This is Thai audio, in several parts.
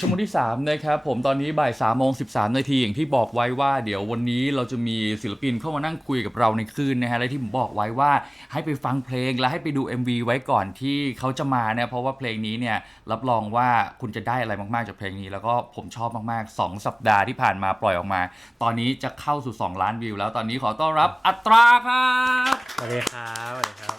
ชั่วโมงที่ 3 นะครับ ผมตอนนี้บ่าย3ามโมงสินาทีอย่างที่บอกไว้ว่าเดี๋ยววันนี้เราจะมีศิลปินเข้ามานั่งคุยกับเราในคืนนะฮะและที่ผมบอกไว้ว่าให้ไปฟังเพลงและให้ไปดู MV ไว้ก่อนที่เขาจะมาเนี่ยเพราะว่าเพลงนี้เนี่ยรับรองว่าคุณจะได้อะไรมากๆจากเพลงนี้ แล้วก็ผมชอบมากๆ 2 สัปดาห์ที่ผ่านมาปล่อยออกมา ตอนนี้จะเข้าสู่ 2 ล้านวิว แล้วตอนนี้ขอต้อนรับอัตราครับสวัสดีครับสวัสดีครับ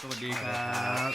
สวัสดีครับ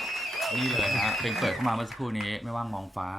นี่เลยฮะเพลงเปิดเข้ามาเมื่อสักครู่นี้ไม่ว่างมองฟ้า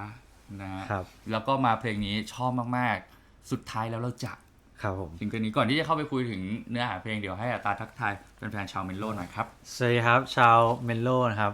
นะฮะครับ แล้วก็มาเพลงนี้ชอบมากๆ สุดท้ายแล้วเราจะครับผม ถึงกันนี้ก่อนที่จะเข้าไปคุยถึงเนื้อหาเพลงเดี๋ยวให้อัตราทักทายแฟนๆชาวเมนโลหน่อยครับ สวัสดีครับชาวเมนโลนะครับ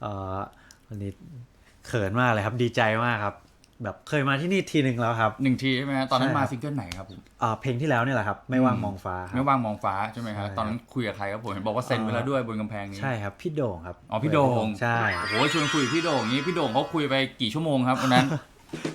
เอ่อวันนี้เขินมากเลยครับดีใจมากครับ แบบเคยมาที่นี่ทีหนึ่งแล้วครับหนึ่งทีใช่ไหมฮะตอนนั้นใช่ครัมาบซิงเกิลไหนครับผมอ่าเพลงที่แล้วเนี่ยแหละครับไม่ว่างมองฟ้าคไม่รับว่างมองฟ้าใช่ไหมครับใช่ครับตอนนั้นคุยกับใครครับผมเห็นบอกว่าเซ็นไปแล้วด้วยบนกำแพงนี้ใช่ครับพี่โด่งครับอ๋อพี่โด่งใช่โอ้โหชวนคุยกับพี่โด่งนี้พี่โด่งเขาคุยไปกี่ชั่วโมงครับวันนั้น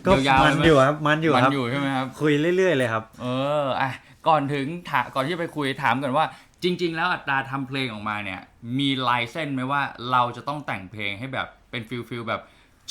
ก็ยาวๆมันเลยไหมอยู่ครับมันอยู่มันครับอยู่ใช่ไหมครับคุยเรื่อย ๆ เลยครับ เอออะก่อนถึงถาก่อนที่จะไปคุยถามกันว่าจริง ๆ แล้วอัตราทำเพลงออกมาเนี่ย มีลายเส้นไหมว่าเราจะต้องแต่งเพลงให้แบบเป็นฟิลฟิลแบบ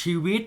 ชีวิต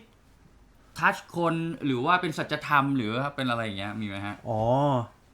ทัชคนหรือว่าเป็นสัจธรรมหรือเป็นอะไรอย่างเงี้ยมีไหมฮะ อ๋อ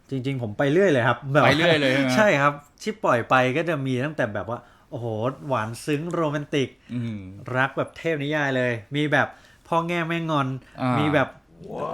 จริง ๆ ผมไปเรื่อยเลยครับแบบไปเรื่อยเลยใช่ไหมใช่ครับที่ปล่อยไปก็จะมีตั้งแต่แบบว่า โอ้โห หวานซึ้งโรแมนติกอืมรักแบบเทพนิยายเลย มีแบบพ่อแง่แม่งอนอ่ามีมีแบบ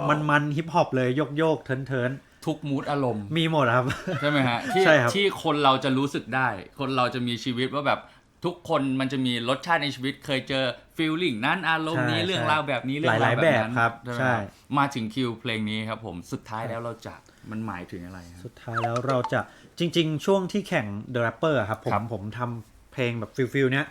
มันมันฮิปฮอปเลยโยกโยกเทินเทินทุกมูดอารมณ์ๆมีหมดครับ ใช่ไหมฮะที่ใช่ครับที่คนเราจะรู้สึกได้ คนเราจะมีชีวิตว่าแบบ ทุกคนมันจะมีรสชาติในชีวิต เคยเจอฟีลลิ่งนั้นอารมณ์นี้ใช่เรื่องใช่ราวแบบนี้เรื่องหราลายวๆแบบนั้นแบบครับใช่ไหมใช่ครับมาถึงคิวเพลงนี้ครับผมสุดท้ายแล้วเราจะมันหมายถึงอะไรครับสุดท้ายแล้วเราจะจริง ๆ ช่วงที่แข่ง The Rapper อะครับผมครับผมทำเพลงแบบฟิลฟิลเนี้ย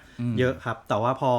อืมเยอะครับ แต่ว่าพอ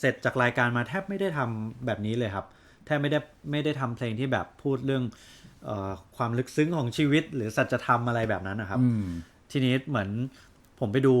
เสร็จจากรายการมาแทบไม่ได้ทำแบบนี้เลยครับ แทบไม่ได้ไม่ได้ทำเพลงที่แบบพูดเรื่องเออความลึกซึ้งของชีวิต หรือสัจธรรมอะไรแบบนั้นนะครับอืมทีนี้เหมือน ผมไปดู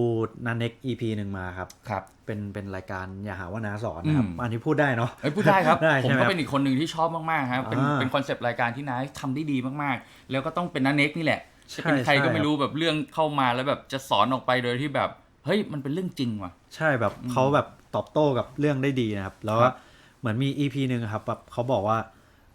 นันเน็ก EP หนึ่งมาครับครับ เป็นเป็นรายการอย่าหาว่านาสอนนะครับอืมอันนี้พูดได้เนาะเอ้ยพูดได้ครับได้ผมใช่ไหมก็ครับเป็นอีกคนหนึ่งที่ชอบมากๆครับ เป็นอ่าเป็นคอนเซปต์รายการที่นายทำได้ดีมากๆ แล้วก็ต้องเป็นนันเน็กนี่แหละใช่จะเป็นใครใช่ก็ไม่รู้แบบเรื่องเข้ามาแล้วแบบจะสอนออกไปโดยที่แบบเฮ้ยมันเป็นเรื่องจริงว่ะ ใช่แบบเขาแบบตอบโต้กับเรื่องได้ดีนะครับ แล้วครัก็บเหมือนมี EP หนึ่งอะครับแบบเขาบอกว่า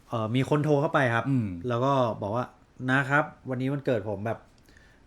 เออมีคนโทรเข้าไปครับอืมแล้วก็บอกว่านะครับ วันนี้วันเกิดผมแบบ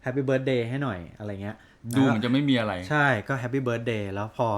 แฮปปี้เบิร์ดเดย์ให้หน่อยอะไรเงี้ย ดูเหมือนจะไม่มีอะไร ใช่ก็แฮปปี้เบิร์ดเดย์แล้วพอ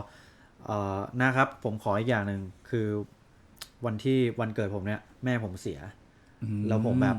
เออนะครับผมขออีกอย่างหนึ่งคือวันที่วันเกิดผมเนี่ย แม่ผมเสีย แล้วผมแบบ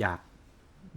อยาก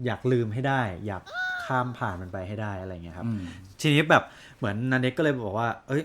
อยากลืมให้ได้ อยากข้ามผ่านมันไปให้ได้อะไรเงี้ยครับอืมทีนี้แบบเหมือนนันเน็กก็เลยบอกว่า เอ้ย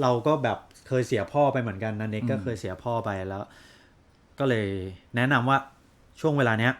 เราก็แบบเคยเสียพ่อไปเหมือนกันนันเน็กก็อืมเคยเสียพ่อไปแล้ว ก็เลยแนะนำว่าช่วงเวลาเนี้ย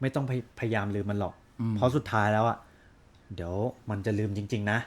ไม่ต้องพยพยายามลืมมันหรอกอืม เพราะสุดท้ายแล้วอะเดี๋ยวมันจะลืมจริง ๆ นะ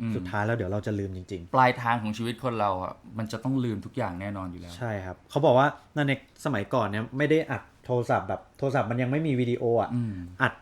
อืมสุดท้ายแล้วเดี๋ยวเราจะลืมจริงปลายทางของชีวิตคนเราอะมันจะต้องลืมทุกอย่างแน่นอนอยู่แล้วๆใช่ครับเขาบอกว่านันเน็กสมัยก่อนเนี่ยไม่ได้อัดโทรศัพท์แบบโทรศัพท์มันยังไม่มีวิดีโออะอืมอัด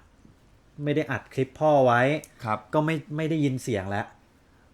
ไม่ได้อัดคลิปพ่อไว้ครับ ก็ไม่ไม่ได้ยินเสียงแล้ว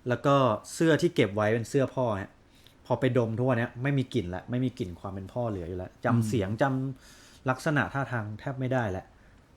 แล้วก็เสื้อที่เก็บไว้เป็นเสื้อพ่อเนี่ยพอไปดมทั่วเนี้ยไม่มีกลิ่นแล้วไม่มีกลิ่นความเป็นพ่อเหลืออยู่แล้วจำอืมเสียงจำลักษณะท่าทางแทบไม่ได้แล้ว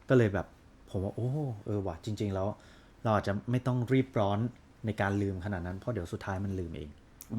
ก็เลยแบบ ผมว่าโอ้เออว่ะจริง ๆ แล้ว เราอาจจะไม่ต้องรีบร้อนในการลืมขนาดนั้นเพราะเดี๋ยวสุดท้ายมันลืมเอง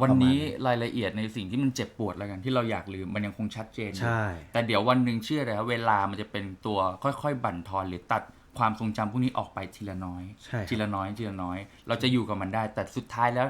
วันนี้ประมาณรายละเอียดในสิ่งที่มันเจ็บปวดแล้วกันที่เราอยากลืมมันยังคงชัดเจนอยู่ใช่ แต่เดี๋ยววันหนึ่งเชื่อเลยครับเวลามันจะเป็นตัวค่อยๆ บั่นทอนหรือตัดความทรงจำพวกนี้ออกไปทีละน้อยใช่ครับทีละน้อยทีละน้อย เราจะอยู่กับมันได้ แต่สุดท้ายแล้ว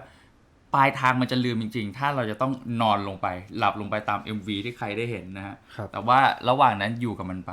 ปลายทางมันจะลืมจริง ๆ ถ้าเราจะต้องนอนลงไป หลับลงไปตาม MV ที่ใครได้เห็นนะฮะครับแต่ว่าระหว่างนั้นอยู่กับมันไป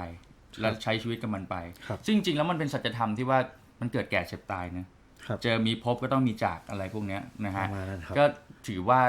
แล้วใช้ชีวิตกับมันไปครับซึ่งจริงๆแล้วมันเป็นสัจธรรมที่ว่ามันเกิดแก่เจ็บตายนะครับเจอมีพบก็ต้องมีจากอะไรพวกเนี้ยนะปฮะระมาณนั้นครับก็ถือว่า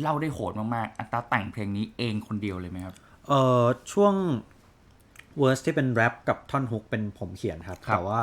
เล่าได้โหดมากๆ อัตราแต่งเพลงนี้เองคนเดียวเลยไหมครับ เอ่อช่วงเวอร์สที่เป็นแรปกับท่อนฮุกเป็นผมเขียนครับครับแต่ว่า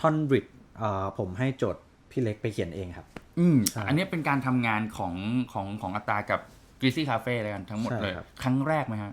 ท่อนบริดเอ่อผมให้โจทย์พี่เล็กไปเขียนเองครับ อืมใช่อันนี้เป็นการทำงานของของของอัตรากับกรีซี่คาเฟ่เลยกันทั้งหมดใช่เลยครับครั้งแรกไหมฮะ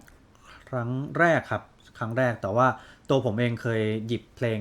ครั้งแรกครับ ครั้งแรกแต่ว่า ตัวผมเองเคยหยิบเพลง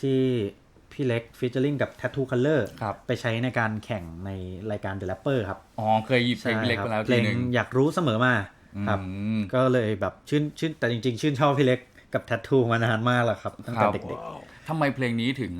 ที่พี่เล็กฟิชเชอร์ลิงกับ Tattoo Color ครับไปใช้ในการแข่งในรายการ The Rapper ครับ อ๋อ เคยหยิบเพลงพี่เล็กใช่ไปคแล้รัวเพลทีงหนึ่งอยากรู้เสมอมาครับอืมก็เลยแบบชื่นชื่นแต่จริง ๆ ชื่นชอบพี่เล็กกับ Tattoo มานานมากแล้วครับ ตั้งคแต่รับเด็กทำไมเพลงนี้ถึง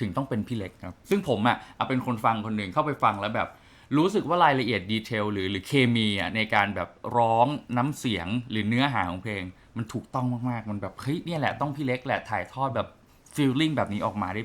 ถึงต้องเป็นพี่เล็กครับ ซึ่งผมอะเอาเป็นคนฟังคนหนึ่งเข้าไปฟังแล้วแบบรู้สึกว่ารายละเอียดดีเทลหรือหรือเคมีอะในการแบบร้องน้ำเสียงหรือเนื้อหาของเพลง มันถูกต้องมากๆ มันแบบเฮ้ยเนี่ยแหละต้องพี่เล็กแหละถ่ายทอดแบบฟีลลิ่งแบบนี้ออกมาได้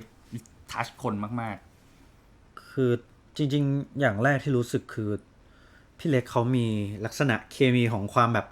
ทัชคนมากคือจริง ๆ อย่างแรกที่รู้สึกคือ พี่เล็กเขามีลักษณะเคมีของความแบบ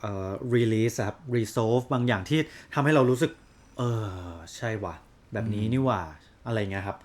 เอ่อ release อะครับ resolve บางอย่างที่ทำให้เรารู้สึก เออ ใช่ว่ะ แบบนี้นี่หว่าอะไรเงี้ยครับ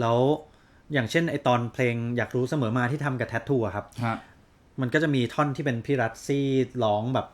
แล้วอย่างเช่นไอตอนเพลงอยากรู้เสมอมาที่ทำกับแท t ทูอะครับๆฮะมันก็จะมีท่อนที่เป็นพี่รัตซี่ร้องแบบ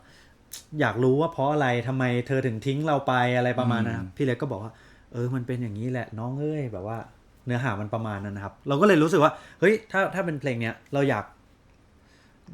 อยากรู้ว่าเพราะอะไรทำไมเธอถึงทิ้งเราไปอะไรประมาณนั้นครับพี่เล็กก็บอกว่า เออมันเป็นอย่างนี้แหละน้องเอ้ยแบบว่าเนื้อหามันประมาณนั้นนะครับ เราก็เลยรู้สึกว่าเฮ้ยถ้าถ้าเป็นเพลงเนี้ยเราอยาก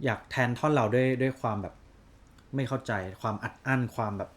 อยากแทนท่อนเราด้วยด้วยความแบบ ไม่เข้าใจความอัดอั้นความแบบ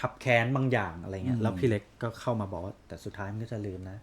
ขับแค้นบางอย่างอะไรเงี้ยแล้วพี่เล็กก็เข้ามาบอกว่าแต่สุดท้ายมันก็จะลืมนะ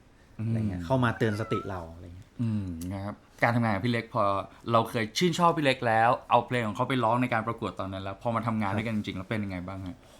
อะไรเงี้ยเข้ามาเตือนสติเราอะไรเงี้ยอืมนะครับ การทำงานกับพี่เล็กพอเราเคยชื่นชอบพี่เล็กแล้ว เอาเพลงของเขาไปร้องในการประกวดตอนนั้นแล้ว พอมาทำงานด้วยกันจริงๆแล้วเป็นยังไงบ้างฮะโห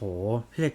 พี่เล็ก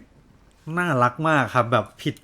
น่ารักมากครับ แบบผิด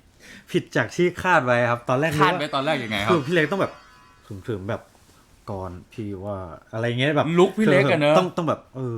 ผิดจากที่คาดไว้ครับ ตอนแรกนึกคาดว่าไว้ตอนแรกยังไงครัคืบอพี่เล็กต้องแบบถึงๆแบบก่อนพี่ว่าอะไรเงี้ยแบบลุคพี่เล็กอะเนอะต้องต้องแบบเออ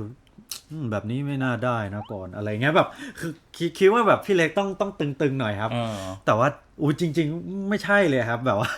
อืม แบบนี้ไม่น่าได้นะก่อนอะไรเงี้ยแบบ คือคิดคิดว่าแบบพี่เล็กต้องต้องตึงๆหน่อยครับเออแต่ว่าอู้จริง ๆ ไม่ใช่เลยครับ แบบว่า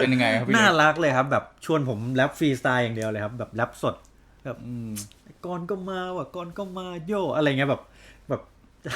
เป็นยังไงครับพี่น่าเล็กรักเลยครับ แบบชวนผมแรปฟรีสไตล์อย่างเดียวเลยครับ แบบแรปสดแบบอืมก่อนก็มาว่ะก่อนก็มาโยอะไรเงี้ยแบบแบบ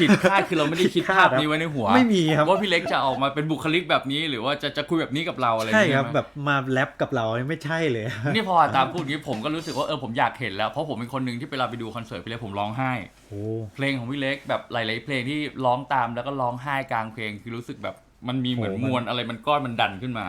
ผิดคาดคือเราไม่ได้คิดผิดคาภาดพครับนี้ไว้ในหัวไม่มีครับว่าพี่เล็กจะออกมาเป็นบุคลิกแบบนี้ หรือว่าจะจะคุยแบบนี้กับเราอะไรอย่างใช่เงี้ยครับไหมแบบมาแรปกับเราไม่ใช่เลย นี่พอตามพูดอย่างนี้ผมก็รู้สึกว่าเออผมอยากเห็นแล้วเพราะผมเป็นคนหนึ่งที่เวลาไปดูคอนเสิร์ตพี่เล็กผมร้องไห้โอ้เพลงของพี่เล็กแบบหลาย ๆ เพลงที่ร้องตามแล้วก็ร้องไห้กลางเพลงคือรู้สึกแบบ มันมีเหมือนมวลอะไรมันก้อนมันดันขึ้นมา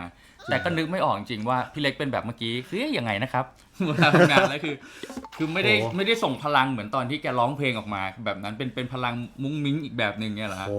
แต่ก็นึกไม่ออกจริงๆว่าพี่เล็กเป็นแบบเมื่อกี้คือยังไงนะครับเวลาทำงานแล้วคือ คือไม่ได้ไม่ได้ส่งพลังเหมือนตอนที่แกร้องเพลงออกมา แบบนั้นเป็นเป็นพลังมุ้งมิ้งอีกแบบหนึ่งเนี่ยเหรอฮะโห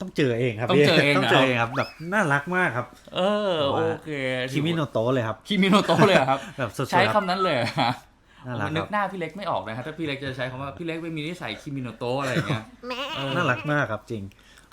ต้องเจอเองครับต้องพี่เจอเองต้องนะเจอเองครับแบบน่ารักมากครับ เออโอเคคิมิโนโตะเลยครับคิมิโนโตะเลยเหรอครับแบบสุดๆใช้ครับคำนั้นเลยเหรอฮะน่ารักผมคนึรักบหน้าพี่เล็กไม่ออกนะครับถ้าพี่เล็กจะใช้คำว่าพี่เล็กไม่มีนิสัยคิมิโนโตะอะไรอย่างเงี้ยเออน่ารักมากครับจริง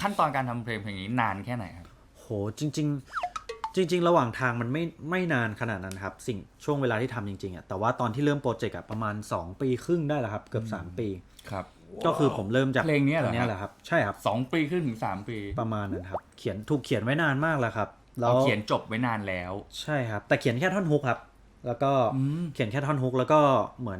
ขั้นตอนการทำเพลงเพลงนี้นานแค่ไหนครับ โหจริง ๆ จริง ๆ ระหว่างทางมันไม่ไม่นานขนาดนั้นครับ สิ่งช่วงเวลาที่ทำจริงๆอะแต่ว่าตอนที่เริ่มโปรเจกต์อะประมาณ 2 ปีครึ่งได้แล้วครับ เกือบ 3 ปี ครับ ก็คือผมเริ่มจากเพลงเนี้ยเหรออันเนี้ยแหละครับ ใช่ครับ สองปีขึ้นถึงสามปีประมาณนั้นครับ เขียนถูกเขียนไว้นานมากแล้วครับแล้วเราเขียนจบไว้นานแล้ว ใช่ครับ แต่เขียนแค่ท่อนฮุกครับ แล้วก็อืม เขียนแค่ท่อนฮุกแล้วก็เหมือ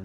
น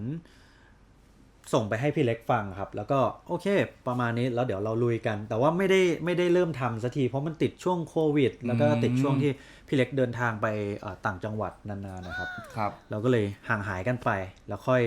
ส่งไปให้พี่เล็กฟังครับ แล้วก็โอเค ประมาณนี้แล้วเดี๋ยวเราลุยกัน แต่ว่าไม่ได้ไม่ได้เริ่มทำสักทีเพราะมันติดช่วงโควิด แล้วก็ติดช่วงที่พี่เล็กเดินทางไปเอ่อต่างจังหวัดนานๆนะครับ ครับ เราก็เลยห่างหายกันไป แล้วค่อย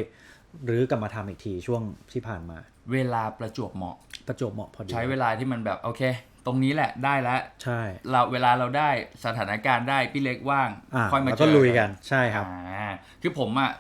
รื้อกลับมาทำอีกทีช่วงที่ผ่านมา เวลาประจวบเหมาะ ประจวบเหมาะพอดีใช้เวลาที่มันแบบโอเค ตรงนี้แหละได้แล้วใช่ เราเวลาเราได้สถานการณ์ได้พี่เล็กว่างอ่าค่อยมาแล้วเจก็อลุยกันใช่ครับอ่าคือผมอะ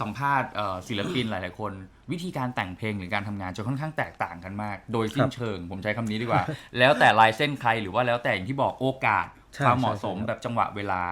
สัมภาษณ์เอ่อศิลปินหลาย ๆ คน วิธีการแต่งเพลงหรือการทำงานจะค่อนข้างแตกต่างกันมาก โดยสิ้ครันบเชิง ผมใช้คำนี้ดีกว่า แล้วแต่ลายเส้นใครหรือว่าแล้วแต่อย่างที่บอกโอกาสใช่ความเหมาะสมใช่ครับแบบจังหวะเวลา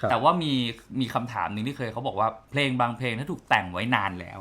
ครับแต่ว่ามีมีคำถามหนึ่งที่เคยเขาบอกว่าเพลงบางเพลงถ้าถูกแต่งไว้นานแล้ว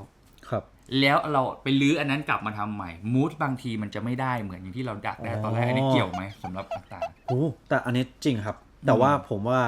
ครับ แล้วเราไปลื้ออันนั้นกลับมาทำใหม่มูดบางทีมันจะไม่ได้เหมือนอย่างที่เราดักได้ตอนแรกอันนี้เกี่ยวไหมสำหรับต่างโอ้แต่อันนี้จริงครับ แต่ว่าผมว่า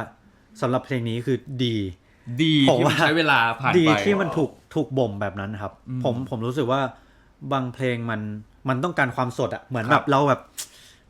สำหรับเพลงนี้คือดีๆ ดีผมที่มันว่า ใช้เวลาผ่านดีไปที่มันถูกถูกบ่มแบบนั้นครับอืมผมผมรู้สึกว่าบางเพลงมันมันต้องการความสดอะเหมือนคแบรับบเราแบบ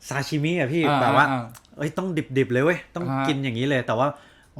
ซาชิมิอะพี่อ่าแบบว่า อ่าเอ้ยต้องดิบดิบๆเลยเว้ยต้องอ่ากินอย่างนี้เลย แต่ว่า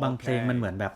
บางโอเคเพลงมันเหมือนแบบ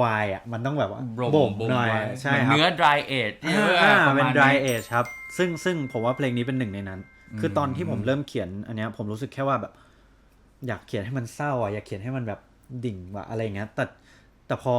วายอะมันต้องแบบว่าบ่มบ่มบ่มหน่อยไว้ใช่เหมือนครับเนื้อ dry age อ่าเออประเป็น มาณ dry นี้ age ครับ ซึ่งซึ่งผมว่าเพลงนี้เป็นหนึ่งในนั้น คือตอนที่ผมเริ่มเขียนอันเนี้ยผมรู้สึกแค่ว่าแบบ อยากเขียนให้มันเศร้าอะอยากเขียนให้มันแบบดิ่งว่ะอะไรอย่างเงี้ยแต่ แต่พอ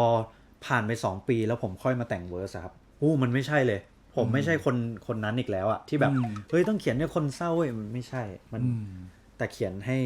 ผ่านไปสองปีแล้วผมค่อยมาแต่งเวอร์สอะครับอู้มันไม่ใช่เลย ผมไม่ใช่คนคนนั้นอีกแล้วอะที่แบบอืมเฮ้ยต้องเขียนให้คนเศร้าเว้ยมันไม่ใช่มันอืมแต่เขียนให้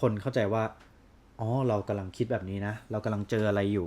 คนเข้าใจว่าอ๋อเรากำลังคิดแบบนี้นะ เรากำลังเจออะไรอยู่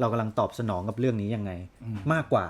เรากำลังตอบสนองกับเรื่องนี้ยังไงอืมมากกว่า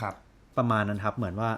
ครับ ประมาณนั้นครับเหมือนว่า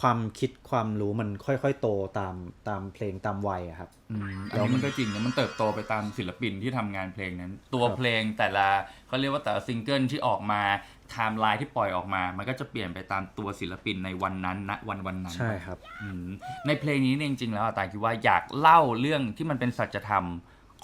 ความคิดความรู้มันค่อยๆ โตตามตามเพลงตามวัยอะครับ อืมอันนี้มันก็จริงนะมันเติบโตไปตามศิลปินที่ทำงานเพลงนั้น ตัวครับเพลงแต่ละเขาเรียกว่าแต่ละซิงเกิลที่ออกมาไทม์ไลน์ที่ปล่อยออกมา มันก็จะเปลี่ยนไปตามตัวศิลปินในวันนั้นณวันวันนั้น ใช่ครับ อืมในเพลงนี้เนี่ยจริงๆแล้วอะตายคิดว่าอยากเล่าเรื่องที่มันเป็นสัจธรรม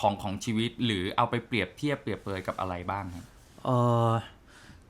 ของของชีวิต หรือเอาไปเปรียบเทียบเปรียบเปรยกับอะไรบ้างครับ เออ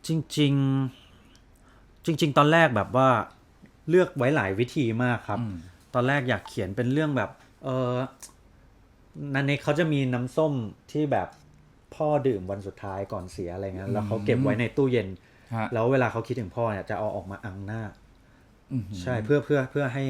จริง ๆ จริง ๆ ตอนแรกแบบว่า เลือกไว้หลายวิธีมากครับอืมตอนแรกอยากเขียนเป็นเรื่องแบบ เออนันเนกเขาจะมีน้ำส้มที่แบบพ่อดื่มวันสุดท้ายก่อนเสียอะไรเงี้ยแล้วเขาเก็บไว้ในตู้เย็นฮะแล้วเวลาเขาคิดถึงพ่อเนี่ยจะเอาออกมาอังหน้าอืมใช่เพื่อเพื่อเพื่อให้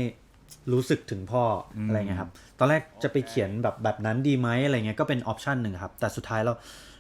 รู้สึกถึงพ่ออมอะไรเงี้ยครับ ตอนแรกจะไปเขียนแบบแบบนั้นดีไหมอะไรเงี้ยก็เป็นออปชันหนึ่งครับ แต่สุดท้ายเรา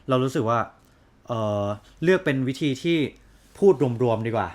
เรารู้สึกว่าเออเลือกเป็นวิธีที่พูดรวมๆดีกว่า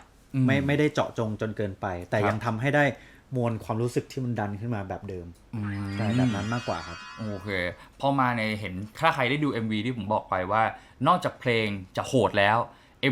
ไม่ไม่ได้เจาะจงจนเกินไป แต่ยังทำให้ได้มวลความรู้สึกที่มันดันขึ้นมาแบบเดิมอืมใช่แบบนั้นมากกว่าครับ โอเค พอมาในเห็นถ้าใครได้ดู MV ที่ผมบอกไปว่า นอกจากเพลงจะโหดแล้ว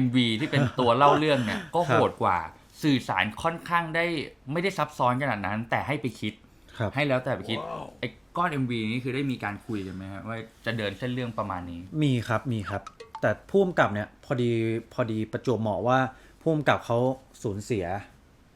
MV ที่เป็นตัวเล่าเรื่องเนี่ย ก็โหดกว่า สื่อสารค่อนข้างได้ไม่ได้ซับซ้อนขนาดนั้น แต่ให้ไปคิดครับให้แล้วแต่ไปคิดไอ้ก้อน MV นี้คือได้มีการคุยกันไหมฮะว่าจะเดินเส้นเรื่องประมาณนี้ มีครับมีครับ แต่ผู้กำกับเนี่ยพอดีพอดีประจวบเหมาะว่า ผู้กำกับเขาสูญเสีย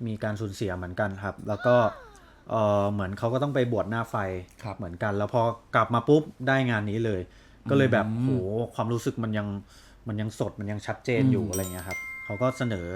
มีการสูญเสียเหมือนกันครับ แล้วก็เออเหมือนเขาก็ต้องไปบวชหน้าไฟครับเหมือนกัน แล้วพอกลับมาปุ๊บได้งานนี้เลย ก็เลยแบบอืมโหความรู้สึกมันยังมันยังสดมันยังชัดเจนอยู่อืมอะไรเงี้ยครับเขาก็เสนอ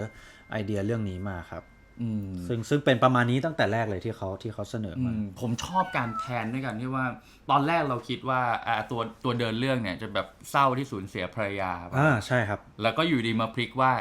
ไอเดียเรื่องนี้มาครับอืมซึ่งซึ่งเป็นประมาณนี้ตั้งแต่แรกเลยที่เขาที่เขาเสนออืมามผมชอบการแทนด้วยกันที่ว่า ตอนแรกเราคิดว่าอ่าตัวตัวเดินเรื่องเนี่ยจะแบบเศร้าที่สูญเสียภรรยาป่ะอ่าใช่ครับ แล้วก็อยู่ดีมาพลิกว่า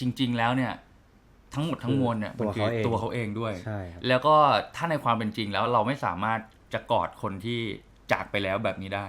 จริง ๆ แล้วเนี่ย ทั้งหมดทั้งมวลเนี่ยตัมันวคืเขาอเองตัวเขาเองด้วยใช่ครับแล้วก็ถ้าในความเป็นจริงแล้วเราไม่สามารถจะกอดคนที่จากไปแล้วแบบนี้ได้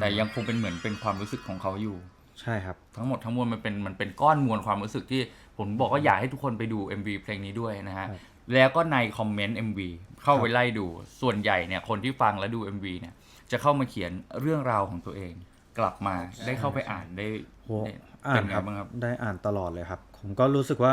แต่ยังคงเป็นเหมือนเป็นความรู้สึกของเขาอยู่ ใช่ครับ ทั้งหมดทั้งมวลมันเป็นมันเป็นก้อนมวลความรู้สึกที่ผมบอกว่าอยากให้ทุกคนไปดู MV เพลงนี้ด้วยนะฮะครับแล้วก็ในคอมเมนต์ MV เข้าไปไล่ดู ส่วนใหญ่เนี่ยคนที่ฟังและดู MV เนี่ยจะเข้ามาเขียนเรื่องราวของตัวเอง กลับมาได้เข้าไปอ่านได้โหได้อ่าเป็นนไงครับบ้างครับได้อ่านตลอดเลยครับ ผมก็รู้สึกว่า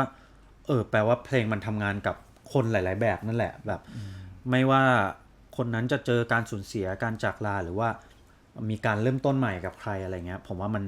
เออ แปลว่าเพลงมันทำงานกับคนหลาย ๆ แบบนั่นแหละแบบ ไม่ว่าคนนั้นจะเจอการสูญเสียการจากลาหรือว่ามีการเริ่มต้นใหม่กับใครอะไรเงี้ย ผมว่ามัน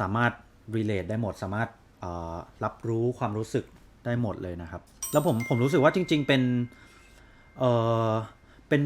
สามารถ relate ได้หมด สามารถเอ่อรับรู้ความรู้สึกได้หมดเลยนะครับ แล้วผมผมรู้สึกว่าจริง ๆ เป็นเออเป็น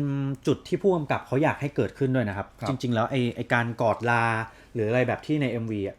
จุดที่ผู้กำกับเขาอยากให้เกิดขึ้นด้วยนะครับครับจริง ๆ แล้วไอไอการกอดลาหรืออะไรแบบที่ใน MV อะ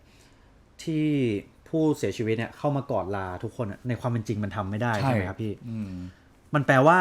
ที่ ผู้เสียชีวิตเนี่ยเข้ามากอดลาทุกคนอะในความเป็นจริงมันทำไม่ได้ใช่ไหมครับพี่อืมมันแปลว่า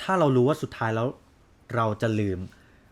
ถ้าเรารู้ว่าสุดท้ายแล้วเราจะลืม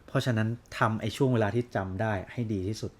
เพราะฉะนั้นทำไอช่วงเวลาที่จำได้ให้ดีที่สุด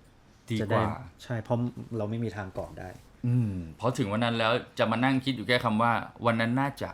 ดีจะกได้ว่าใช่เพราะเราไม่มีทางกอดได้ อืมพอถึงวันนั้นแล้วจะมานั่งคิดอยู่แค่คำว่า วันนั้นน่าจะ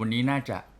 วันนี้น่าจะอะไร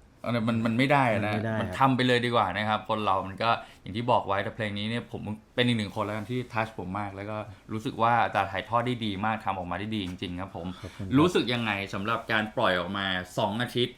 มันมันไม่ได้อะมันนะไม่ได้มันครับทำไปเลยดีกว่านะครับ คนเรามันก็อย่างที่บอกไว้แต่เพลงนี้เนี่ยผมเป็นอีกหนึ่งคนแล้วกันที่ทัชผมมาก แล้วก็รู้สึกว่าตาถ่ายทอดได้ดีมากทำออกมาได้ดีจริง ๆ ครับผมขอบคุณรู้สึกยังไงสำหรับการปล่อยออกมาสองอาทิตย์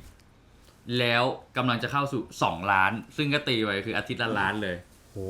แล้วกำลังจะเข้าสู่สองล้าน ซึ่งก็ตีไว้คืออาทิตย์ละล้านเลย โอ้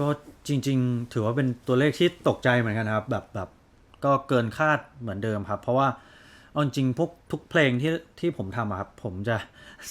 ก็จริง ๆ ถือว่าเป็นตัวเลขที่ตกใจเหมือนกันครับ แบบแบบก็เกินคาดเหมือนเดิมครับ เพราะว่า เอาจริงๆพวกทุกเพลงที่ที่ผมทำอะครับผมจะ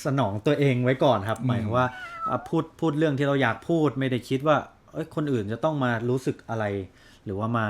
สนองตัวเองไว้ก่อนครับ หมายถึงว่าอะพูดพูดเรื่องที่เราอยากพูดไม่ได้คิดว่าเอ้ยคนอื่นจะต้องมารู้สึกอะไร หรือว่ามา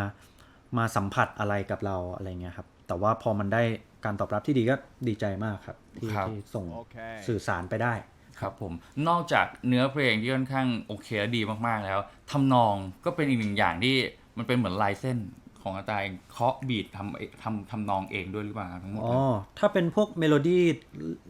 มาสัมผัสอะไรกับเราอะไรเงี้ยครับ แต่ว่าพอมันได้การตอบรับที่ดีก็ดีใจมากครับ ที่ครับที่ส่งโอเคสื่อสารไปได้ครับผมนอกจากเนื้อเพลงที่ค่อนข้างโอเคและดีมากๆแล้วทำนองก็เป็นอีกหนึ่งอย่างที่มันเป็นเหมือนลายเส้น ของอาตายเคาะบีททำเองทำทำนองเองด้วยหรือเปล่าทั้งหมดอ๋อถ้าเป็นพวกเมโลดี้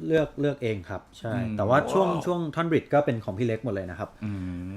เลือกเลือกเองครับ ใช่อืมแต่ว่าช่วงช่วงท่อนบริดก็เป็นของพี่เล็กหมดเลยนะครับอื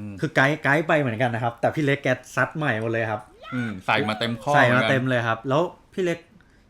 มคือไกด์ไกด์ไปเหมือนกันนะครับ แต่พี่เล็กแกซัดใหม่หมดเลยครับอืมใส่มาเต็มข้อใส่หมาอนกันเต็มเลยครับ แล้วพี่เล็ก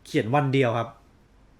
เขียนวันเดียวครับ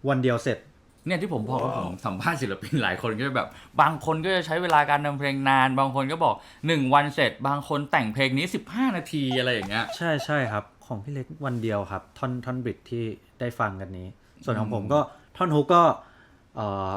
วันเดียวเสร็จเนี่ยที่ผมบอกว่าผมสัมภาษณ์ศิลปินหลายคนก็จะแบบ บางคนก็จะใช้เวลาการทำเพลงนาน บางคนก็บอกหนึ่งวันเสร็จ บางคนแต่งเพลงนี้ 15 นาทีอะไรอย่างเงี้ยใช่ใช่ครับ ของพี่เล็กวันเดียวครับ ท่อนท่อนบริดที่ได้ฟังกันนี้ ส่วนของอืมผมก็ท่อนฮุกก็เอ่อ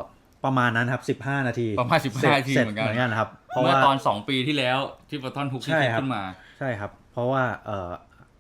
ประมาณนั้นครับ 15 นาที ประมาณ 15เสจนาทีสร็จเหมือนกันเหมือนกันครับ เพราะเมื่อว่าตอน 2 ปีที่แล้วที่ปะท่อนฮุกที่ใช่คิดครับขึ้นมา ใช่ครับ เพราะว่าเออ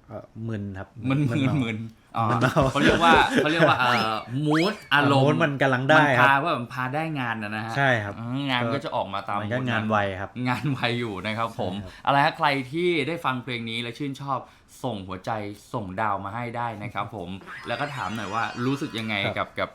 เออมึนครับมึนมึนเามึน อ๋อมึนเมาเขาเรียกว่าเขาเรียกว่าเอ่อมูดอารม mood ณ์มันกำลังได้มันครับพาว่ามันพาได้งานนะนะฮะใช่ครับ อืมงานก็จะออกมาตามมันก็ mood งานไวครับ งานไวอยู่นะครับผมใช่ครับอะไรฮะใครที่ได้ฟังเพลงนี้และชื่นชอบส่งหัวใจส่งดาวมาให้ได้นะครับผมแล้วก็ถามหน่อยว่ารู้สึกยังไงกับกับ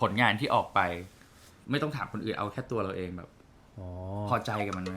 ผลงานที่ออกไป ไม่ต้องถามคนอื่นเอาแค่ตัวเราเองแบบ อ๋อ พอใจกับมันไหม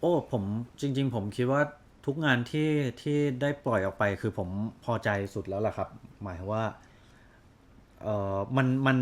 โอ้ผมจริง ๆ ผมคิดว่าทุกงานที่ที่ได้ปล่อยออกไปคือผมพอใจสุดแล้วล่ะครับ หมายว่าเออมันมัน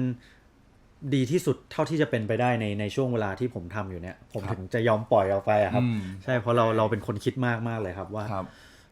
ดีที่สุดเท่าที่จะเป็นไปได้ในในช่วงเวลาที่ผมทำอยู่เนี่ย ผมครับถึงจะยอมปล่อยออกไปอะครับอืมใช่เพราะเราเราเป็นคนคิดมากมากเลยครับว่าครับ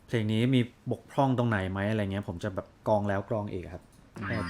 เพลงนี้มีบกพร่องตรงไหนไหมอะไรเงี้ย ผมจะแบบกรองแล้วกรองอีกครับ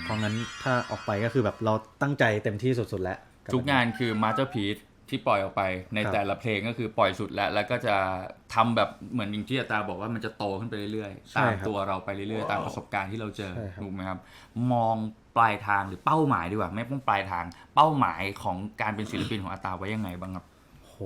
เพราะงั้นถ้าออกไปก็คือแบบเราตั้งใจเต็มที่สุดๆแล้วบทุกงานคือมาสเตอร์พี e ที่ปล่อยออกไปในครับแต่ละเพลงก็คือปล่อยสุดแล้ว แล้วก็จะทำแบบเหมือนอย่างที่อาตาบอกว่ามันจะโตขึ้นไปเรื่อยๆใช่ตามครับตัวเราไปเรื่อยๆ ตามประสบการณ์ที่เราเจอใช่ครับถูกไหมครับ มองปลายทางหรือเป้าหมายดีกว่า ไม่ต้องปลายทาง เป้าหมายของการเป็นศิลปินของอาตาไว้ยังไงบ้างครับโห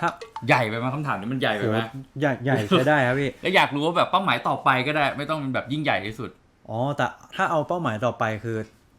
ถ้าใหญ่ไปไหมคำถามนี้มันใหญ่ไปโหไหมใหญ่ใหญ่ใช้ได้ครับพี่แล้วอยากรู้ว่าแบบเป้าหมายต่อไปก็ได้ ไม่ต้องเป็นแบบยิ่งใหญ่ที่สุดอ๋อแต่ถ้าเอาเป้าหมายต่อไปคือ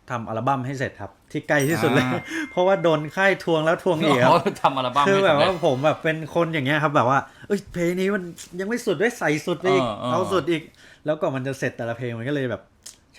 ทำอัลบั้มให้เสร็จครับ ที่ใกล้ที่สุดเลยอ่าเพราะว่าโดนค่ายทวงแล้วทวงอีกคอ๋รัอบทำอัลบั้มคือให้แบบสำเร็ว่าจผมแบบเป็นคนอย่างเงี้ยครับแบบว่าเอ้ยเพลงนี้มันยังไม่สุดด้วยใส่สุดไปอีกเออเออเอาสุดอีก แล้วก็มันจะเสร็จแต่ละเพลงมันก็เลยแบบ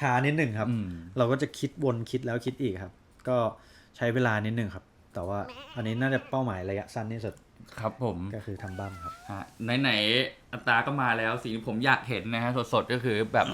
ช้านิดหนึ่งครับอืมเราก็จะคิดวนคิดแล้วคิดอีกครับ ก็ใช้เวลานิดหนึ่งครับ แต่ว่าอันนี้น่าจะเป้าหมายระยะสั้นที่สุดครับผมก็คือทำบั้มครับฮะไหนๆอัตราก็มาแล้วสิ่งที่ผมอยากเห็นนะฮะสดๆก็คือแบบ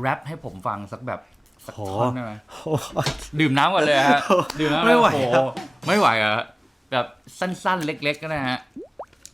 แรปให้ผมฟังสักแบบ สักโหท่อนได้ไหมโอ้ยดื่มน้ำก่อนเลยฮะดื่มน้ำไม่ไหวโอ้โครับไม่ไหวอะแบบสั้นๆ เล็กๆก็ได้ฮะ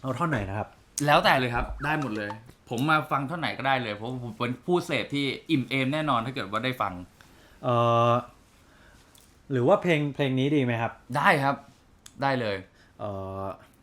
เอาท่อนไหนนะครับ แล้วแต่เลยครับได้หมดเลย ผมมาฟังเท่าไหนก็ได้เลยเพราะผมเป็นผู้เสพที่อิ่มเอมแน่นอนถ้าเกิดว่าได้ฟัง เออหรือว่าเพลงเพลงนี้ดีไหมครับ ได้ครับ ได้เลย เออสุด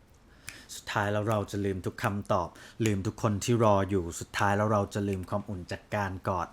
ท้ายแล้วเราจะลืมทุกคำตอบ ลืมทุกคนที่รออยู่สุดท้ายแล้วเราจะลืมความอุ่นจากการกอด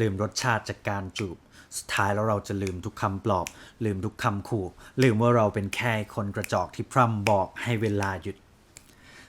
ลืมรสชาติจากการจูบ สุดท้ายแล้วเราจะลืมทุกคำปลอบ ลืมทุกคำขู่ ลืมว่าเราเป็นแค่คนกระจอกที่พร่ำบอกให้เวลาหยุด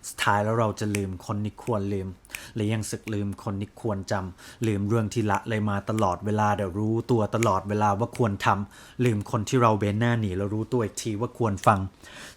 สุดท้ายแล้วเราจะลืมคนที่ควรลืม และยังสึกลืมคนที่ควรจำลืมเรื่องที่ละเลยมาตลอดเวลาเดี๋ยวรู้ตัวตลอดเวลาว่าควรทำลืมคนที่เราเบนหน้าหนีแล้วรู้ตัวอีกทีว่าควรฟัง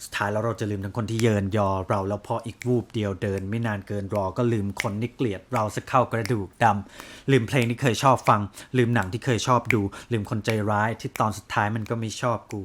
สุดท้ายแล้วเราจะลืมทั้งคนที่เยินยอเราแล้วพออีกวูบเดียวเดิน ไม่นานเกินรอก็ลืมคนที่เกลียดเราสักเข้ากระดูกดำลืมเพลงที่เคยชอบฟัง ลืมหนังที่เคยชอบดู ลืมคนใจร้ายที่ตอนสุดท้ายมันก็ไม่ชอบกู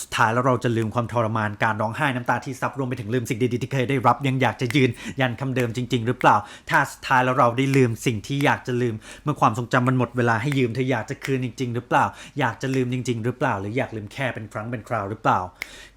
สุดท้ายแล้วเราจะลืมความทรมานการร้องไห้น้ำตาที่ซับรวมไปถึงลืมสิ่งดีๆที่เคยได้รับยังอยากจะยืนยันคำเดิมจริง ๆ หรือเปล่า ถ้าสุดท้ายแล้วเราได้ลืมสิ่งที่อยากจะลืม เมื่อความทรงจำมันหมดเวลาให้ยืมเธออยากจะคืนจริง ๆ หรือเปล่า อยากจะลืมจริง ๆ หรือเปล่า หรืออยากลืมแค่เป็นครั้งเป็นคราวหรือเปล่า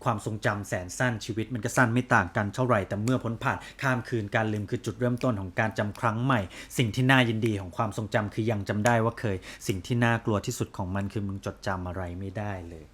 ความทรงจำแสนสั้นชีวิตมันก็สั้นไม่ต่างกันเท่าไหร่แต่เมื่อพ้นผ่านข้ามคืนการลืมคือจุดเริ่มต้นของการจำครั้งใหม่ สิ่งที่น่ายินดีของความทรงจำคือยังจำได้ว่าเคย สิ่งที่น่ากลัวที่สุดของมันคือมึงจดจำอะไรไม่ได้เลย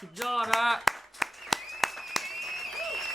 สุดยอดฮะ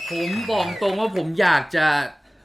ผมบอกตรงว่าผมอยากจะ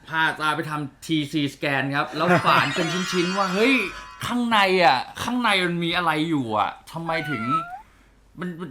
พาตาไปทำ TC สแกนครับ แล้วฝานเป็นชิ้นๆว่า เฮ้ย ข้างในอะ ข้างในมันมีอะไรอยู่อะทำไมถึงมันมัน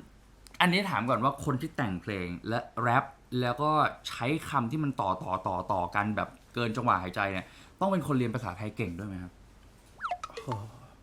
อันนี้ถามก่อนว่าคนที่แต่งเพลงและแรปแล้วก็ใช้คำที่มันต่อต่อต่อต่อกันแบบเกินจังหวะหายใจเนี่ยต้องเป็นคนเรียนภาษาไทยเก่งด้วยไหมครับ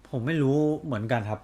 ผมไม่รู้เหมือนกันครับ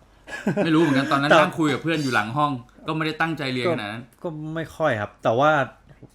ไม่รู้เหมือนกันตอนนั้นแต่นั่งคุยกับเพื่อนอยู่หลังห้อง ก็ไม่ได้ตั้งใจเรียนขนาดนั้น ก็ไม่ค่อยครับ แต่ว่า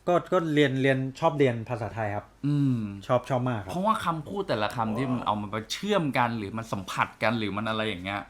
ก็ก็เรียนเรียนชอบเรียนภาษาไทยครับ อืมชอบชอบมากคเพรับราะว่าคำพูดแต่ละคำที่มันเอามาไปเชื่อมกันหรือมันสัมผัสกันหรือมันอะไรอย่างเงี้ย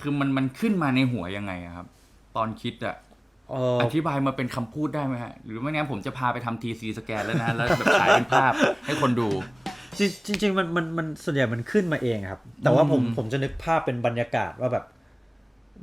คือมันมันขึ้นมาในหัวยังไงอะครับ ตอนคิดอะเอออธิบายมาเป็นคำพูดได้ไหมฮะหรือไม่งั้นผมจะพาไปทำทีซีสแกนแล้วนะแล้วแบบฉายเป็นภาพให้คนดู จริงจริงๆมันมันมันส่วนใหญ่มันขึ้นมาเองครับ แต่ว่าผมอืมผมจะนึกภาพเป็นบรรยากาศว่าแบบ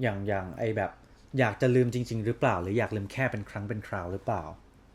อย่างอย่างไอแบบ อยากจะลืมจริง ๆ หรือเปล่า หรืออยากลืมแค่เป็นครั้งเป็นคราวหรือเปล่า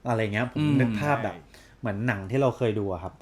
อะไรเงี้ยผมนึกภาพแบบเหมือนหนังที่เราเคยดูอะครับ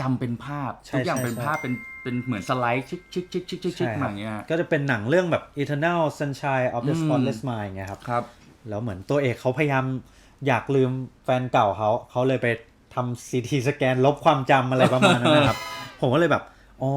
จำเป็นภาพใช่ทุกอย่างใช่เป็นใช่ ภาพเป็นเป็นเหมือนสไลด์ชิกชิกชิกชิกชิกชิกใช่คมารับอย่างเงี้ยก็จะเป็นหนังเรื่องแบบ Eternal Sunshine of the อืม Spotless Mind เงี้ยครับ ครับ แล้วเหมือนตัวเอกเขาพยายามอยากลืมแฟนเก่าเขาเขาเลยไปทำซีทีสแกนลบความจำอะไรประมาณนั้นนะครับ ผมก็เลยแบบ อ๋อ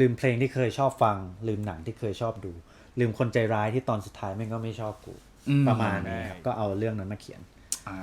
ลืมเพลงที่เคยชอบฟัง ลืมหนังที่เคยชอบดู ลืมคนใจร้ายที่ตอนสุดท้ายแม่งก็ไม่ชอบกูอืมประมาณนี้ครับก็เอาเรื่องนั้นมาเขียนอ่า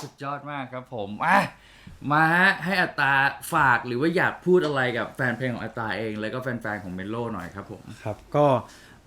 สุดยอดมากครับผมอะมาฮะให้อัตราฝากหรือว่าอยากพูดอะไรกับแฟนเพลงของอัตราเอง แล้วก็แฟนๆของเมโลหน่อยครับผมครับก็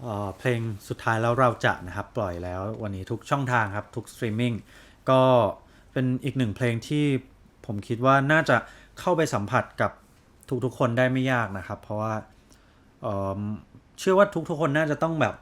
เอ่อเพลงสุดท้ายแล้วเราจะนะครับปล่อยแล้ววันนี้ทุกช่องทางครับทุกสตรีมมิ่งก็เป็นอีกหนึ่งเพลงที่ผมคิดว่าน่าจะเข้าไปสัมผัสกับ ทุกๆคนได้ไม่ยากนะครับ เพราะว่าเเชื่อว่าทุกๆคนน่าจะต้องแบบ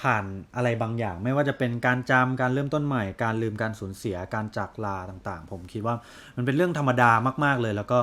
ผ่านอะไรบางอย่าง ไม่ว่าจะเป็นการจำการเริ่มต้นใหม่ การลืมการสูญเสียการจากลาต่างๆ ผมคิดว่ามันเป็นเรื่องธรรมดามาก ๆเลย แล้วก็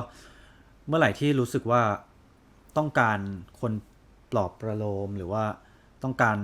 เมื่อไหร่ที่รู้สึกว่าต้องการคนปลอบประโลมหรือว่าต้องการ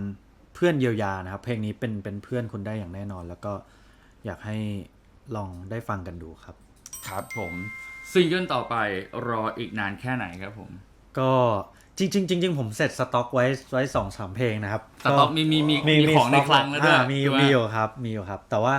เพื่อนเยียวยานะครับ เพลงนี้เป็นเป็นเพื่อนคุณได้อย่างแน่นอน แล้วก็อยากให้ลองได้ฟังกันดูครับ ครับผม ซิงเกิลต่อไปรออีกนานแค่ไหนครับผม ก็จริงๆจริงๆผมเสร็จสต็อกไว้ไว้สองสามเพลงนะครับสต็อกมีมีมีมีของในคลังแล้วด้วยอ่ามีใช่ไหมีอยู่ครับมีอยู่ครับ แต่ว่า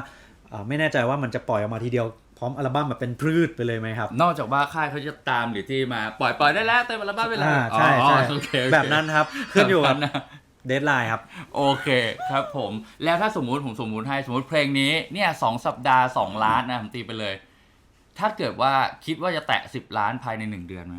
อ่าไม่แน่ใจว่ามันจะปล่อยออกมาทีเดียวพร้อมอัลบั้มแบบเป็นพืชไปเลยไหมครับ นอกจากว่าค่ายเขาจะตามหรือที่มาปล่อยปล่อยได้แล้วเต็มอัลบั้มไปแล้วอ่าใช่อ๋อใช่โอเคโอเคแบบนั้นครับขึ้นอยู่กับแบบนะเดทไลน์ครับ โอเคครับผมแล้วถ้าสมมุติผมสมมุติให้สมมติเพลงนี้เนี่ยสองสัปดาห์สองล้านนะผมตีไปเลย ถ้าเกิดว่าคิดว่าจะแตะสิบล้านภายในหนึ่งเดือนไหม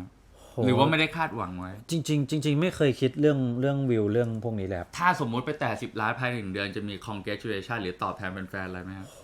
หรือว่าไม่ได้คาดหวังไว้ จริง ๆ จริง ๆ ไม่เคยคิดเรื่องเรื่องวิวเรื่องพวกนี้เลยครับถ้าสมมุติไปแตะสิบล้านภายในหนึ่งเดือนจะมี congratulation หรือตอบแทนแฟนๆอะไรไหมครับโห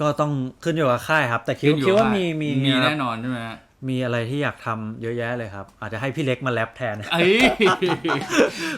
ก็ต้องขึ้นอยู่กับค่ายครับ แต่คิดขึ้นอยู่คิดว่าบมีมีมีครับแน่นอนใช่ไหมฮะมีอะไรที่อยากทำเยอะแยะเลยครับ อาจจะให้พี่เล็กมาแรปแทนเอ้ย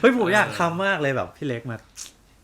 เฮ้ยผมอยากทำมากเลยแบบพี่เล็กมา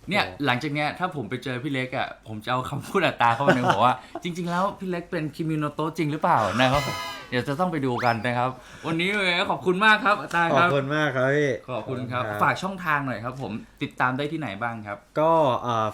เนี่ยหลังจากเนี้ยถ้าผมไปเจอพี่เล็กอะผมจะเอาคำพูดอัตราเข้ามาในหัวว่า จริง ๆ แล้วพี่เล็กเป็นคิมิโนโตะจริงหรือเปล่านะครับเดี๋ยวจะต้องไปดูกันนะครับ วันนี้เลยขอบคุณมากครับอัตราขคอบรับคุณมากครับพี่ขอบคุณครับขอบฝากช่องทางหน่อยครับ ผมติดตามได้ที่ไหนบ้างครับ ก็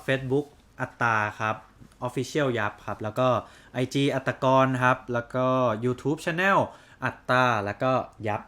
เฟซบุ๊กอัตตาครับ Official ยับครับ แล้วก็ IG อัตกรครับ แล้วก็ YouTube Channel อัตตาแล้วก็ยับ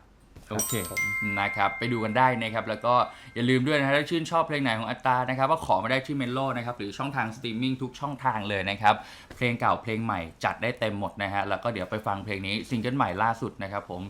โอเคผมนะครับไปดูกันได้นะครับ แล้วก็อย่าลืมด้วยนะครับถ้าชื่นชอบเพลงไหนของอัตตรานะครับว่าขอมาได้ที่เมโลนะครับหรือช่องทางสตรีมมิ่งทุกช่องทางเลยนะครับ เพลงเก่าเพลงใหม่จัดได้เต็มหมดนะฮะแล้วก็เดี๋ยวไปฟังเพลงนี้ซิงเกิลใหม่ล่าสุดนะครับผม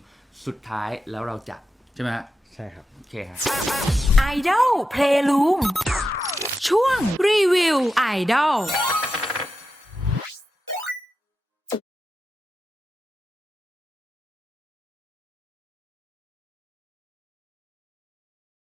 สุดท้ายแล้วเราจะใช่ไหมฮะใช่ครับ โอเคฮะ ไอดอลเพลย์รูมช่วงรีวิวไอดอล